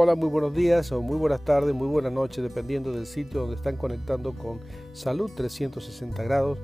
Hola, muy buenos días o muy buenas tardes, muy buenas noches, dependiendo del sitio donde están conectando con Salud 360 grados.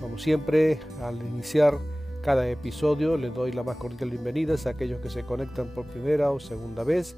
Como siempre, al iniciar cada episodio, les doy la más cordial bienvenida a aquellos que se conectan por primera o segunda vez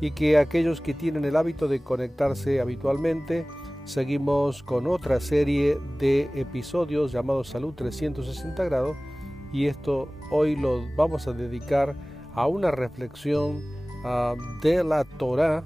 y que aquellos que tienen el hábito de conectarse habitualmente, seguimos con otra serie de episodios llamados Salud 360 grados y esto hoy lo vamos a dedicar a una reflexión uh, de la Torá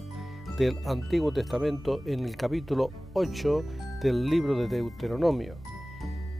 del Antiguo Testamento en el capítulo 8 del libro de Deuteronomio.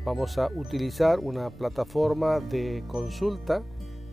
Vamos a utilizar una plataforma de consulta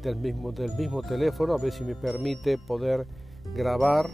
del mismo, del mismo teléfono, a ver si me permite poder grabar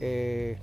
eh,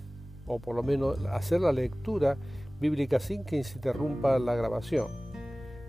o por lo menos hacer la lectura bíblica sin que se interrumpa la grabación.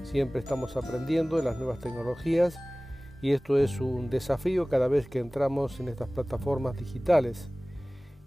Siempre estamos aprendiendo en las nuevas tecnologías y esto es un desafío cada vez que entramos en estas plataformas digitales.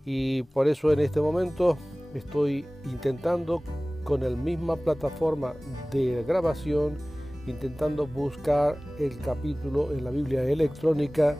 Y por eso en este momento estoy intentando con la misma plataforma de grabación, intentando buscar el capítulo en la Biblia electrónica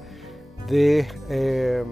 de eh,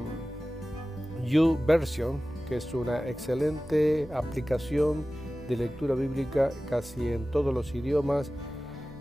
YouVersion, que es una excelente aplicación de lectura bíblica casi en todos los idiomas,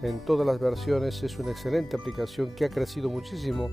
en todas las versiones. Es una excelente aplicación que ha crecido muchísimo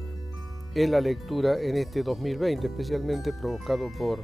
en la lectura en este 2020, especialmente provocado por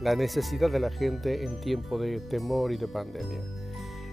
la necesidad de la gente en tiempo de temor y de pandemia.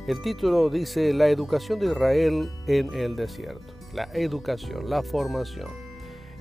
El título dice La educación de Israel en el desierto. La educación, la formación.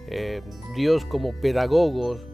Eh, Dios como pedagogos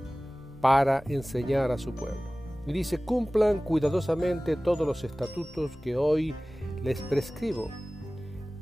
para enseñar a su pueblo. Y dice, cumplan cuidadosamente todos los estatutos que hoy les prescribo,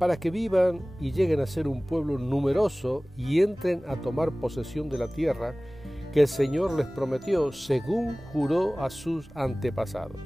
para que vivan y lleguen a ser un pueblo numeroso y entren a tomar posesión de la tierra que el Señor les prometió según juró a sus antepasados.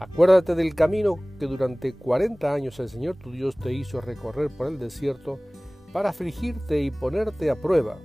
Acuérdate del camino que durante cuarenta años el Señor tu Dios te hizo recorrer por el desierto para afligirte y ponerte a prueba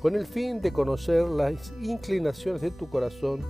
con el fin de conocer las inclinaciones de tu corazón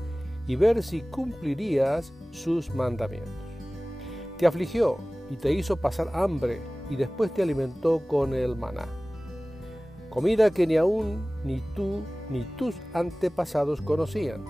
y ver si cumplirías sus mandamientos. Te afligió y te hizo pasar hambre y después te alimentó con el maná. Comida que ni aún ni tú ni tus antepasados conocían,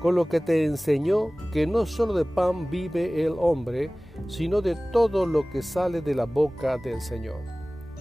con lo que te enseñó que no solo de pan vive el hombre, sino de todo lo que sale de la boca del Señor.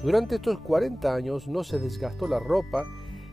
Durante estos cuarenta años no se desgastó la ropa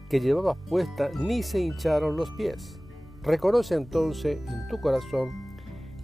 que llevabas puesta ni se hincharon los pies. Reconoce entonces en tu corazón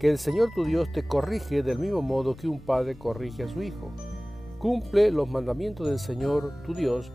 que el Señor tu Dios te corrige del mismo modo que un padre corrige a su hijo. Cumple los mandamientos del Señor tu Dios,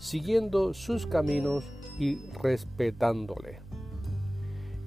siguiendo sus caminos y respetándole.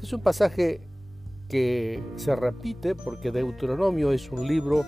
es un pasaje que se repite porque Deuteronomio es un libro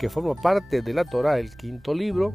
que forma parte de la Torá, el quinto libro,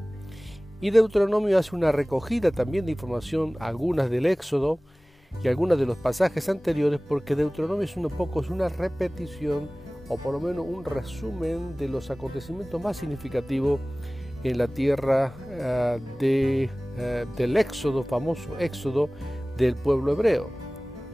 y Deuteronomio hace una recogida también de información, algunas del Éxodo y algunas de los pasajes anteriores, porque Deuteronomio es un poco es una repetición o por lo menos un resumen de los acontecimientos más significativos en la tierra uh, de, uh, del Éxodo, famoso Éxodo del pueblo hebreo.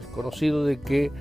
Es conocido de que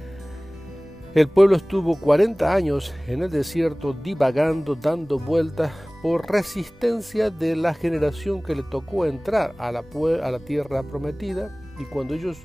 el pueblo estuvo 40 años en el desierto divagando, dando vueltas por resistencia de la generación que le tocó entrar a la, a la tierra prometida y cuando ellos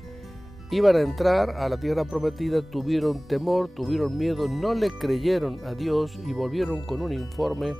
iban a entrar a la tierra prometida tuvieron temor, tuvieron miedo, no le creyeron a Dios y volvieron con un informe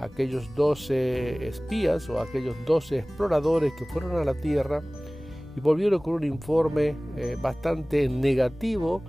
aquellos 12 espías o aquellos 12 exploradores que fueron a la tierra y volvieron con un informe eh, bastante negativo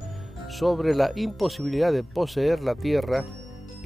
sobre la imposibilidad de poseer la tierra,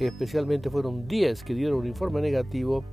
especialmente fueron 10 que dieron un informe negativo,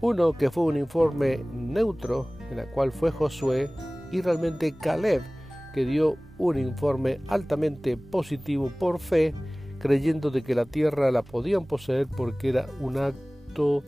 uno que fue un informe neutro, en el cual fue Josué, y realmente Caleb, que dio un informe altamente positivo por fe, creyendo de que la tierra la podían poseer porque era un acto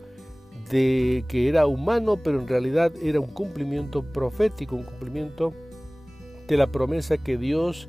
de que era humano, pero en realidad era un cumplimiento profético, un cumplimiento de la promesa que Dios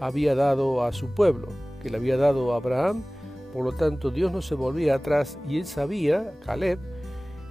había dado a su pueblo, que le había dado a Abraham. Por lo tanto, Dios no se volvía atrás y él sabía, Caleb,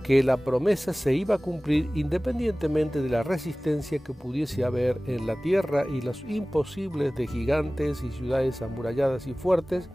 que la promesa se iba a cumplir independientemente de la resistencia que pudiese haber en la tierra y los imposibles de gigantes y ciudades amuralladas y fuertes,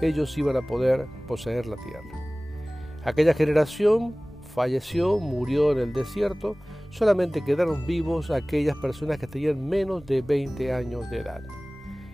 ellos iban a poder poseer la tierra. Aquella generación falleció, murió en el desierto, solamente quedaron vivos aquellas personas que tenían menos de 20 años de edad.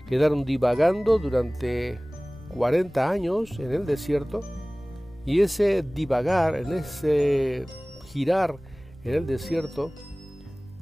Quedaron divagando durante 40 años en el desierto y ese divagar, en ese girar en el desierto,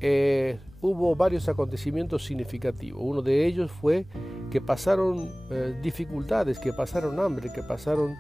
eh, hubo varios acontecimientos significativos. Uno de ellos fue que pasaron eh, dificultades, que pasaron hambre, que pasaron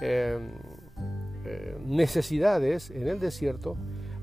eh, necesidades en el desierto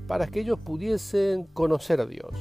para que ellos pudiesen conocer a Dios,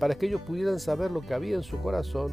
para que ellos pudieran saber lo que había en su corazón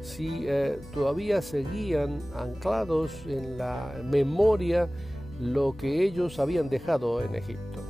si todavía seguían anclados en la memoria lo que ellos habían dejado en Egipto.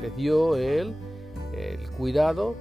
Les dio él el cuidado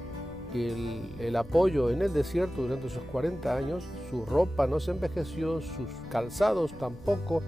y el, apoyo en el desierto durante esos 40 años. Su ropa no se envejeció, sus calzados tampoco,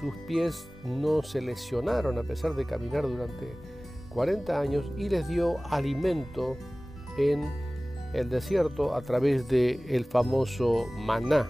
sus pies no se lesionaron a pesar de caminar durante 40 años y les dio alimento en el desierto a través del el famoso maná,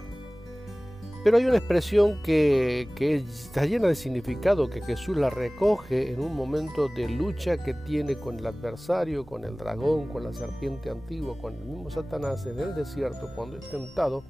pero hay una expresión que, está llena de significado, que Jesús la recoge en un momento de lucha que tiene con el adversario, con el dragón, con la serpiente antigua, con el mismo Satanás en el desierto cuando es tentado,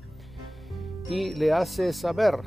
y le hace saber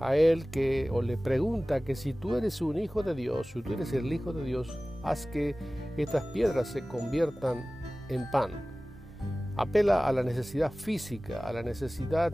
a él que, o le pregunta que si tú eres un hijo de Dios, si tú eres el hijo de Dios, haz que estas piedras se conviertan en pan. Apela a la necesidad física, a la necesidad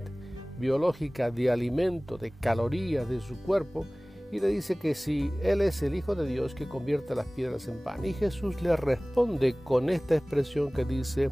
biológica de alimento, de calorías de su cuerpo, y le dice que si Él es el Hijo de Dios, que convierta las piedras en pan. Y Jesús le responde con esta expresión que dice,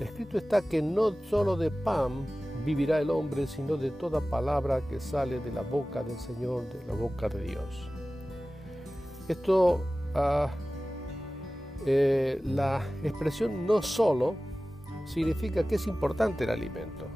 escrito está que no solo de pan vivirá el hombre, sino de toda palabra que sale de la boca del Señor, de la boca de Dios. Esto, ah, eh, la expresión no solo significa que es importante el alimento.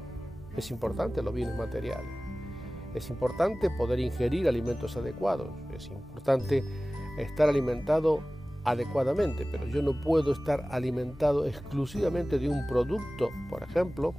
Es importante los bienes materiales. Es importante poder ingerir alimentos adecuados. Es importante estar alimentado adecuadamente, pero yo no puedo estar alimentado exclusivamente de un producto. Por ejemplo,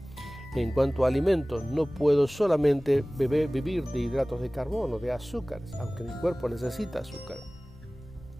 en cuanto a alimentos, no puedo solamente beber, vivir de hidratos de carbono, de azúcares, aunque mi cuerpo necesita azúcar.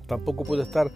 Tampoco puedo estar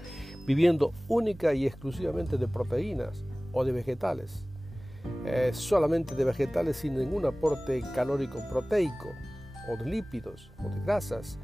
viviendo única y exclusivamente de proteínas o de vegetales. Eh, solamente de vegetales sin ningún aporte calórico proteico o de lípidos o de grasas.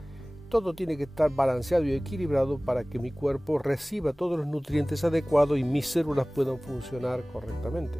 Todo tiene que estar balanceado y equilibrado para que mi cuerpo reciba todos los nutrientes adecuados y mis células puedan funcionar correctamente.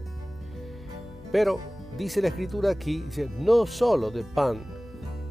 Pero dice la escritura aquí, no solo de pan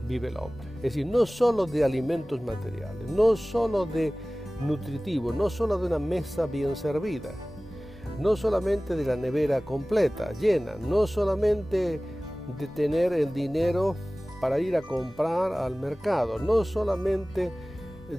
vive el hombre. Es decir, no solo de alimentos materiales, no solo de nutritivo, no solo de una mesa bien servida, no solamente de la nevera completa, llena, no solamente de tener el dinero para ir a comprar al mercado, no solamente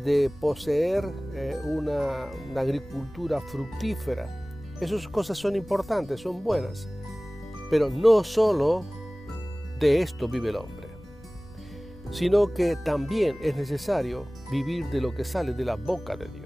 de poseer eh, una, una agricultura fructífera. Esas cosas son importantes, son buenas, pero no solo de esto vive el hombre, sino que también es necesario vivir de lo que sale de la boca de Dios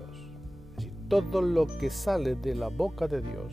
todo lo que sale de la boca de Dios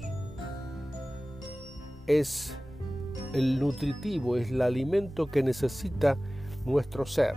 es el nutritivo, es el alimento que necesita nuestro ser,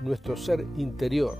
nuestro ser interior,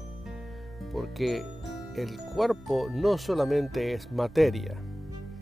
porque el cuerpo no solamente es materia,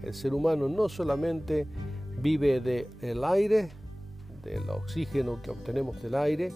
el ser humano no solamente vive del aire, del oxígeno que obtenemos del aire,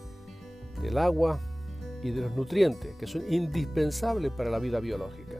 del agua y de los nutrientes que son indispensables para la vida biológica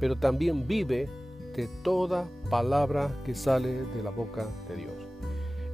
pero también vive de toda palabra que sale de la boca de Dios.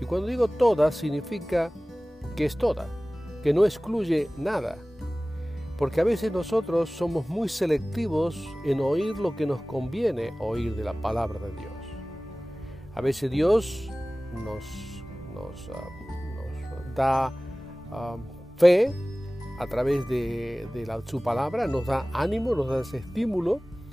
Y cuando digo toda, significa que es toda, que no excluye nada. Porque a veces nosotros somos muy selectivos en oír lo que nos conviene oír de la palabra de Dios. A veces Dios nos, ah, da um, fe a través de, su palabra, nos da ánimo, nos da ese estímulo,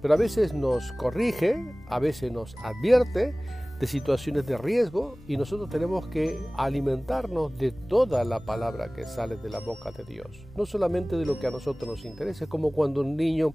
pero a veces nos corrige, a veces nos advierte de situaciones de riesgo y nosotros tenemos que alimentarnos de toda la palabra que sale de la boca de Dios, no solamente de lo que a nosotros nos interesa, es como cuando un niño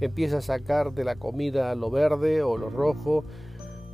empieza a sacar de la comida lo verde o lo rojo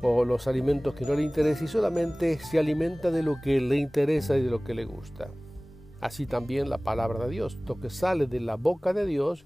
o los alimentos que no le interesan y solamente se alimenta de lo que le interesa y de lo que le gusta. Así también la palabra de Dios, lo que sale de la boca de Dios,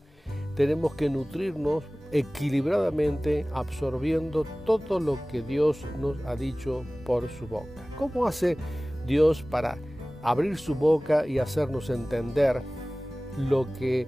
tenemos que nutrirnos equilibradamente absorbiendo todo lo que Dios nos ha dicho por su boca. ¿Cómo hace Dios para abrir su boca y hacernos entender lo que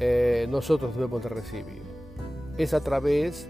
eh, nosotros debemos de recibir? Es a través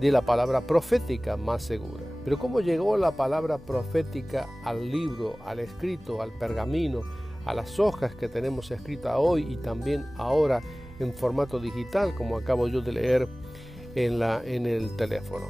de la palabra profética más segura. Pero ¿cómo llegó la palabra profética al libro, al escrito, al pergamino, a las hojas que tenemos escritas hoy y también ahora en formato digital, como acabo yo de leer en, la, en el teléfono.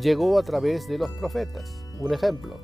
Llegó a través de los profetas. Un ejemplo,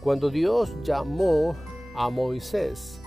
cuando Dios llamó a Moisés,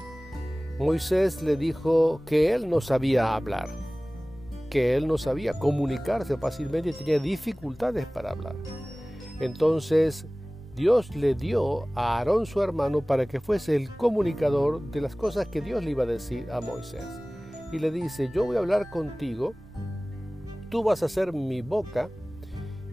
Moisés le dijo que él no sabía hablar, que él no sabía comunicarse fácilmente tenía dificultades para hablar. Entonces Dios le dio a Aarón su hermano para que fuese el comunicador de las cosas que Dios le iba a decir a Moisés y le dice, yo voy a hablar contigo, tú vas a ser mi boca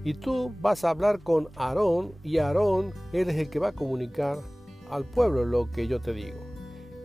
y tú vas a hablar con Aarón y Aarón eres el que va a comunicar al pueblo lo que yo te digo.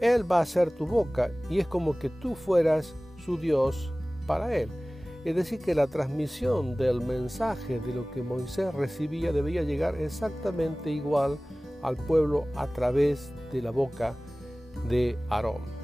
Él va a ser tu boca y es como que tú fueras su Dios para él. Es decir, que la transmisión del mensaje de lo que Moisés recibía debía llegar exactamente igual al pueblo a través de la boca de Aarón.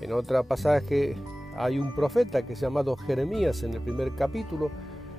En otro pasaje hay un profeta que es llamado Jeremías en el primer capítulo.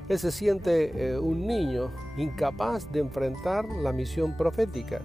Él se siente eh, un niño incapaz de enfrentar la misión profética.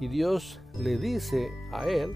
Y Dios le dice a él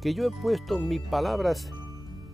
que yo he puesto mis palabras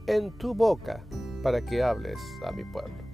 en tu boca para que hables a mi pueblo.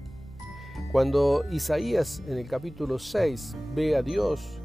Cuando Isaías en el capítulo 6 ve a Dios,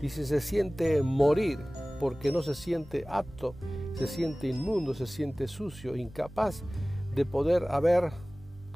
dice se siente morir porque no se siente apto se siente inmundo, se siente sucio, incapaz de poder haber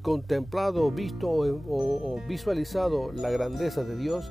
contemplado, visto o, visualizado la grandeza de Dios.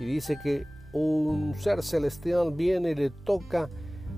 Y dice que un ser celestial viene y le toca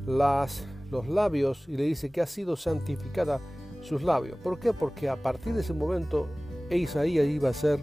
las, los labios y le dice que ha sido santificada sus labios. ¿Por qué? Porque a partir de ese momento Isaías iba a ser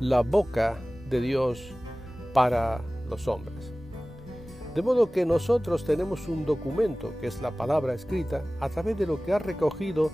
la boca de Dios para los hombres. De modo que nosotros tenemos un documento, que es la palabra escrita, a través de lo que ha recogido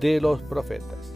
de los profetas.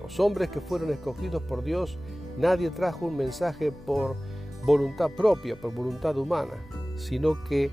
Los hombres que fueron escogidos por Dios, nadie trajo un mensaje por voluntad propia, por voluntad humana, sino que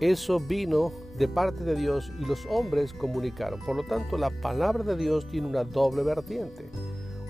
eso vino de parte de Dios y los hombres comunicaron. Por lo tanto, la palabra de Dios tiene una doble vertiente,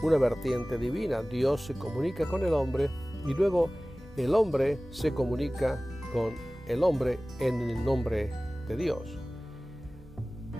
una vertiente divina. Dios se comunica con el hombre y luego el hombre se comunica con el hombre en el nombre de Dios.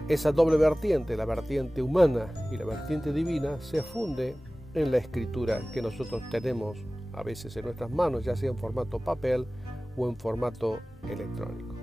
Esa doble vertiente, la vertiente humana y la vertiente divina, se funde en la escritura que nosotros tenemos a veces en nuestras manos, ya sea en formato papel o en formato electrónico.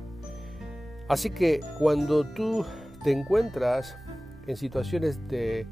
Así que cuando tú te encuentras en situaciones de,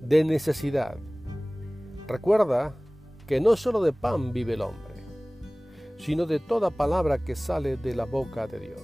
de necesidad, recuerda que no solo de pan vive el hombre, sino de toda palabra que sale de la boca de Dios.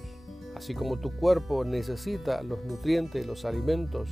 Así como tu cuerpo necesita los nutrientes, los alimentos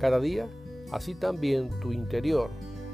cada día, así también tu interior,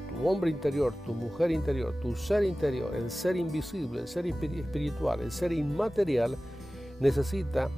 tu hombre interior, tu mujer interior, tu ser interior, el ser invisible, el ser espiritual, el ser inmaterial, necesita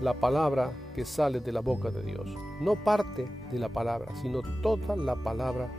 la palabra que sale de la boca de Dios. No parte de la palabra, sino toda la palabra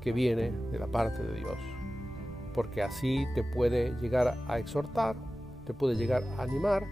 que viene de la parte de Dios porque así te puede llegar a exhortar, te puede llegar a animar,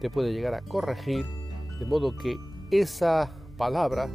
te puede llegar a corregir, de modo que esa palabra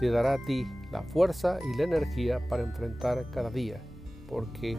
te dará a ti la fuerza y la energía para enfrentar cada día, porque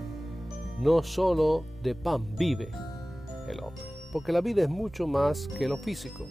no solo de pan vive el hombre, porque la vida es mucho más que lo físico.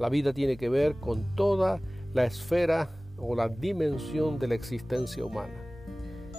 La vida tiene que ver con toda la esfera o la dimensión de la existencia humana.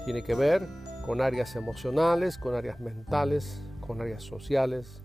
Tiene que ver con áreas emocionales, con áreas mentales, con áreas sociales,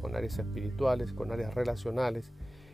con áreas espirituales, con áreas relacionales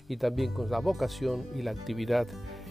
y también con la vocación y la actividad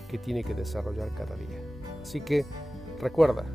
que tiene que desarrollar cada día. Así que recuerda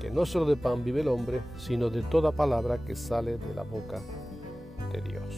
que no solo de pan vive el hombre, sino de toda palabra que sale de la boca de Dios.